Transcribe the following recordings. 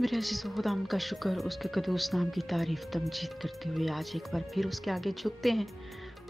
मेरे अज़ीज़ खुदाम का शुक्र उसके कदूस नाम की तारीफ़ तमजीद करते हुए आज एक बार फिर उसके आगे झुकते हैं।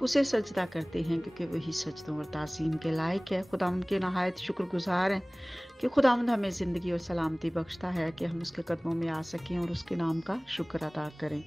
उसे सजदा करते हैं क्योंकि वही सजदों और तासीम के लायक है। खुदा उनके नहायत शुक्रगुजार हैं कि खुदावंद हमें ज़िंदगी और सलामती बख्शता है कि हम उसके कदमों में आ सकें और उसके नाम का शुक्र अदा करें।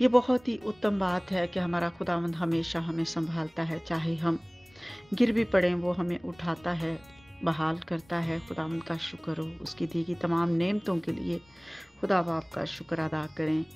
ये बहुत ही उत्तम बात है कि हमारा खुदावंद हमेशा हमें संभालता है, चाहे हम गिर भी पड़ें, वो हमें उठाता है। बहाल करता है। खुदा का शुक्र हो। उसकी दी गई तमाम नेमतों के लिए खुदा बाप का शुक्र अदा करें।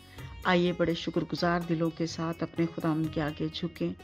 आइए बड़े शुक्रगुजार दिलों के साथ अपने खुदा के आगे झुकें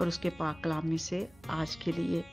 और उसके पाक कलामी से आज के लिए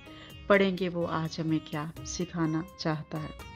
पढ़ेंगे वो आज हमें क्या सिखाना चाहता है।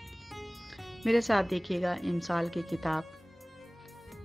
मेरे साथ देखिएगा इमसाल की किताब।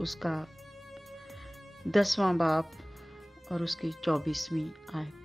उसका दसवां बाप और उसकी चौबीसवीं आयत।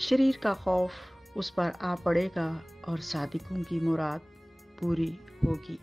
शरीर का खौफ उस पर आ पड़ेगा और सादिकों की मुराद पूरी होगी।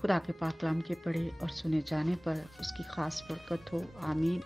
खुदा के पाकलाम के पढ़े और सुने जाने पर उसकी खास बरकत हो। आमीन।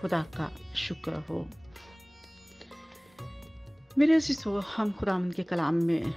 खुदा का शुक्र हो। मेरे शिशु हम खुदा के कलाम में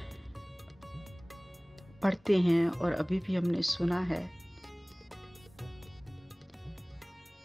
पढ़ते हैं और अभी भी हमने सुना है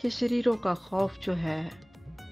कि शरीरों का खौफ जो है,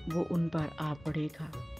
वो उन पर आ पड़ेगा।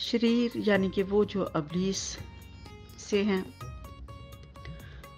शरीर, यानी कि वो जो अबलीस से हैं,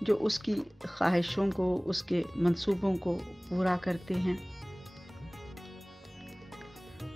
जो उसकी ख्वाहिशों को, उसके मंसूबों को पूरा करते हैं,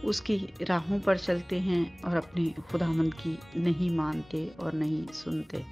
उसकी राहों पर चलते हैं और अपने खुदामंद की नहीं मानते और नहीं सुनते।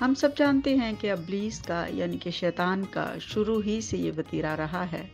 हम सब जानते हैं कि अबलीस का, यानी कि शैतान का शुरू ही से ये बतीरा रहा है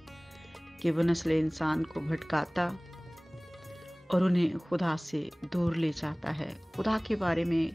कि वह नस्ल इंसान को भटकाता और उन्हें खुदा से दूर ले जाता है। खुदा के बारे में,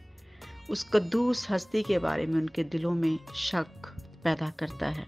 उस कद्दूस हस्ती के बारे में उनके दिलों में शक पैदा करता है।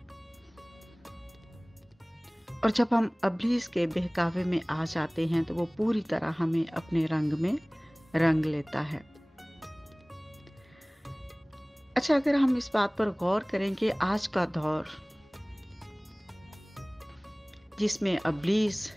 और जब हम अबलीस के बहकावे में आ जाते हैं तो वो पूरी तरह हमें अपने रंग में रंग लेता है। अच्छा अगर हम इस बात पर गौर करें कि आज का दौर, जिसमें अबलीस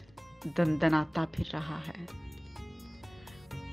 दनदनाता फिर रहा है।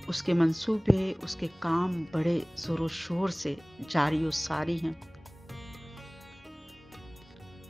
उसके मंसूबे, उसके काम बड़े जोरों शोर से जारी और सारी हैं।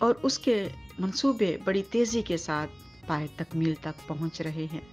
और उसके मंसूबे बड़ी तेज़ी के साथ पाए तकमील तक पहुँच रहे हैं।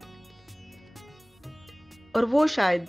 और वो शायद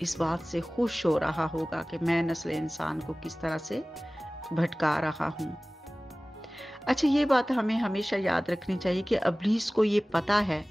इस बात से खुश हो रहा होगा कि मैं नस्ल इंसान को किस तरह से भटका रहा हूँ। अच्छा ये बात हमें हमेशा याद रखनी चाहिए कि अबलीस को ये पता है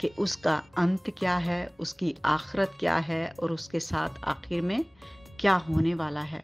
कि उसका अंत क्या है, उसकी आखरत क्या है और उसके साथ आखिर में क्या होने वाला है।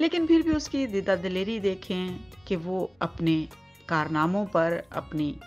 लेकिन फिर भी उसकी दिदा दिलेरी देखें कि वो अपने कारनामों पर, अपनी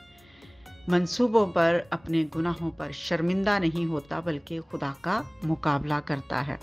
मंसूबों पर, अपने गुनाहों पर शर्मिंदा नहीं होता, बल्कि खुदा का मुकाबला करता है।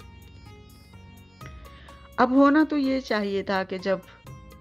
अब होना तो ये चाहिए था कि जब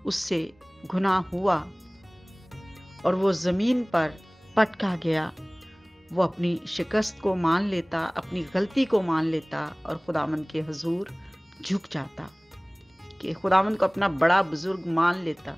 उससे गुनाह हुआ और वो ज़मीन पर पटका गया। वो अपनी शिकस्त को मान लेता, अपनी गलती को मान लेता और खुदामंद के हजूर झुक जाता कि खुदामंद को अपना बड़ा बुज़ुर्ग मान लेता।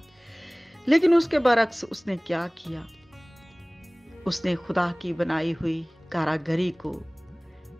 लेकिन उसके बरक्स उसने क्या किया? उसने खुदा की बनाई हुई कारागरी को,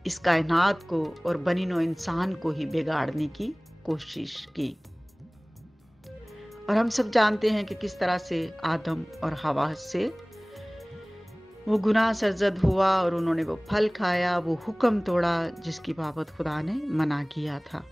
इस कायनात को और बनिनो इंसान को ही बिगाड़ने की कोशिश की। और हम सब जानते हैं कि किस तरह से आदम और हवा से वो गुनाह सरजद हुआ और उन्होंने वो फल खाया, वो हुक्म तोड़ा जिसकी बाबत खुदा ने मना किया था।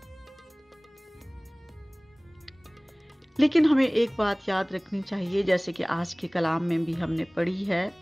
लेकिन हमें एक बात याद रखनी चाहिए, जैसे कि आज के कलाम में भी हमने पढ़ी है,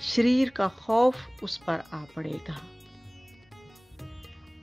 शरीर का खौफ उस पर आ पड़ेगा।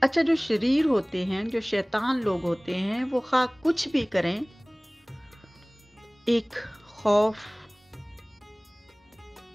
अच्छा जो शरीर होते हैं, जो शैतान लोग होते हैं, वो खा कुछ भी करें एक खौफ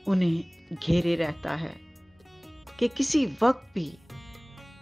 उन्हें घेरे रहता है कि किसी वक्त भी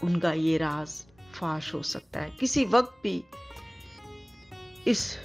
उनका ये राज फाश हो सकता है। किसी वक्त भी इस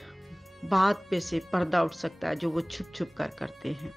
बात पे से पर्दा उठ सकता है जो वो छुप छुप कर करते हैं।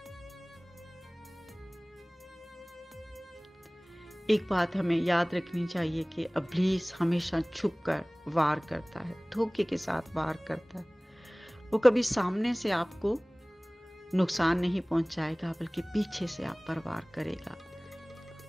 एक बात हमें याद रखनी चाहिए कि अबलीस हमेशा छुप कर वार करता है, धोखे के साथ वार करता है। वो कभी सामने से आपको नुकसान नहीं पहुंचाएगा, बल्कि पीछे से आप पर वार करेगा।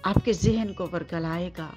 आपके जहन को वर्गलाएगा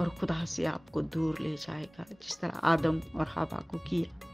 और खुदा से आपको दूर ले जाएगा, जिस तरह आदम और हवा को किया।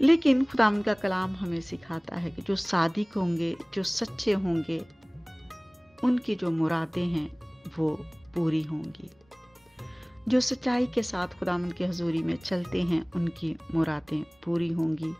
लेकिन खुदा का कलाम हमें सिखाता है कि जो सादिक होंगे, जो सच्चे होंगे, उनकी जो मुरादें हैं, वो पूरी होंगी। जो सच्चाई के साथ खुदामंद की हजूरी में चलते हैं, उनकी मुरादें पूरी होंगी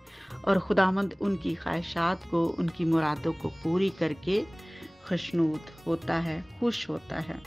और खुदामंद उनकी ख्वाहिशात को, उनकी मुरादों को पूरी करके खुशनूद होता है, खुश होता है।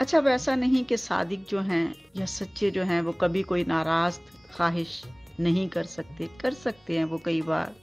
अच्छा वैसा नहीं कि सादिक जो हैं या सच्चे जो हैं, वो कभी कोई नाराज़, ख्वाहिश नहीं कर सकते कर सकते हैं वो कई बार।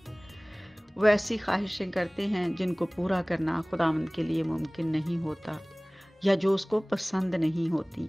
वो ऐसी ख्वाहिशें करते हैं जिनको पूरा करना खुदावंद के लिए मुमकिन नहीं होता। या जो उसको पसंद नहीं होती।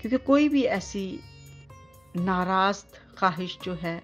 क्योंकि कोई भी ऐसी नाराज़ ख्वाहिश जो है,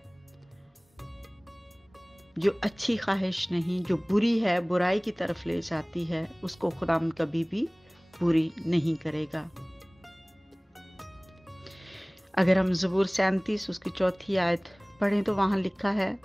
जो अच्छी ख्वाहिश नहीं, जो बुरी है, बुराई की तरफ़ ले जाती है, उसको खुदाम कभी भी पूरी नहीं करेगा। अगर हम ज़बूर सैंतीस, उसकी चौथी आयत पढ़ें तो वहाँ लिखा है,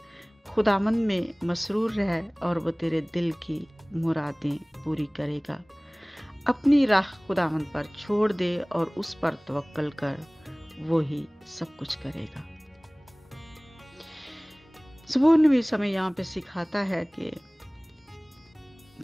खुदामंद में मसरूर रह और वो तेरे दिल की मुरादें पूरी करेगा। अपनी राह खुदामंद पर छोड़ दे और उस पर तवक्ल कर, वो ही सब कुछ करेगा। सुबह भी समय यहाँ पे सिखाता है कि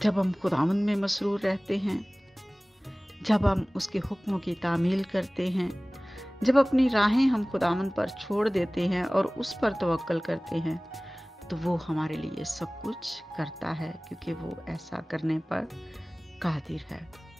जब हम खुदामंद में मसरूर रहते हैं, जब हम उसके हुक्मों की तामील करते हैं, जब अपनी राहें हम खुदावन पर छोड़ देते हैं और उस पर तवक्ल करते हैं तो वो हमारे लिए सब कुछ करता है क्योंकि वो ऐसा करने पर कादिर है।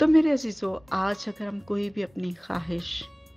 तो मेरे अजीज़ों, आज अगर हम कोई भी अपनी ख्वाहिश,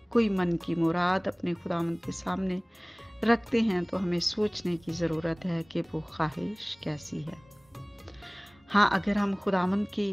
कोई मन की मुराद अपने खुदावन के सामने रखते हैं तो हमें सोचने की ज़रूरत है कि वो ख्वाहिश कैसी है। हाँ अगर हम खुदावन की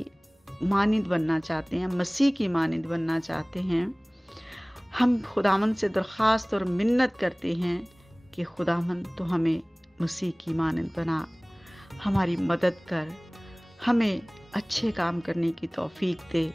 मानद बनना चाहते हैं, मसीह की मानद बनना चाहते हैं, हम खुदामन से दरख्वास्त और मिन्नत करते हैं कि खुदामन तो हमें मसीह की मानद बना, हमारी मदद कर हमें अच्छे काम करने की तौफीक दे।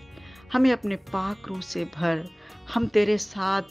हमें अपने पाक रूह से भर। हम तेरे साथ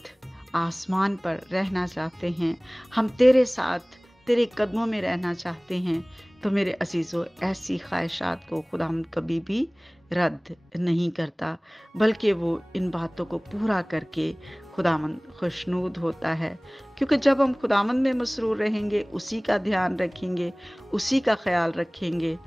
आसमान पर रहना चाहते हैं। हम तेरे साथ, तेरे कदमों में रहना चाहते हैं। तो मेरे अजीज़ों, ऐसी ख्वाहिशात को खुदाम कभी भी रद्द नहीं करता। बल्कि वो इन बातों को पूरा करके खुदामंद खुशनूद होता है। क्योंकि जब हम खुदामंद में मसरूर रहेंगे, उसी का ध्यान रखेंगे, उसी का ख्याल रखेंगे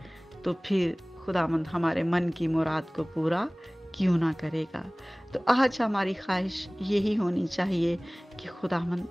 तो फिर खुदामंद हमारे मन की मुराद को पूरा क्यों ना करेगा? तो आज हमारी ख्वाहिश यही होनी चाहिए कि खुदामंद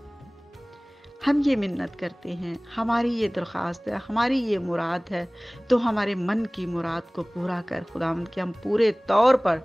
हम ये मिन्नत करते हैं, हमारी ये दरख्वास्त है, हमारी ये मुराद है तो हमारे मन की मुराद को पूरा कर खुदावंद, कि हम पूरे तौर पर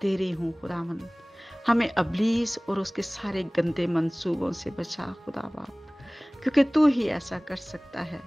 तेरे हूँ खुदावंद। हमें अबलीस और उसके सारे गंदे मंसूबों से बचा खुदा बाप, क्योंकि तू ही ऐसा कर सकता है।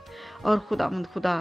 और खुदावंद, खुदा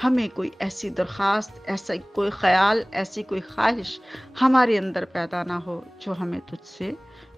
हमें कोई ऐसी दरख्वास्त ऐसा कोई ख्याल, ऐसी कोई ख्वाहिश हमारे अंदर पैदा ना हो जो हमें तुझसे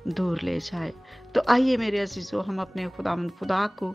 दूर ले जाए। तो आइए मेरे अजीज़ों, हम अपने खुदा खुदा को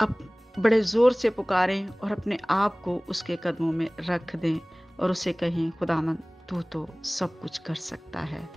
अब बड़े ज़ोर से पुकारें और अपने आप को उसके कदमों में रख दें और उसे कहें खुदामंद तू तो सब कुछ कर सकता है।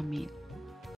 आमीन।